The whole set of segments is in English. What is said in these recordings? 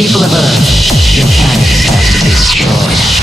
People of Earth, your planet about to be destroyed.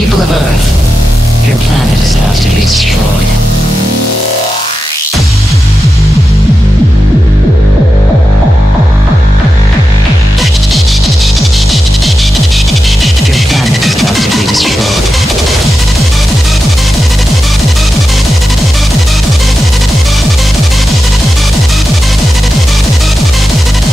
people of Earth, your planet is to be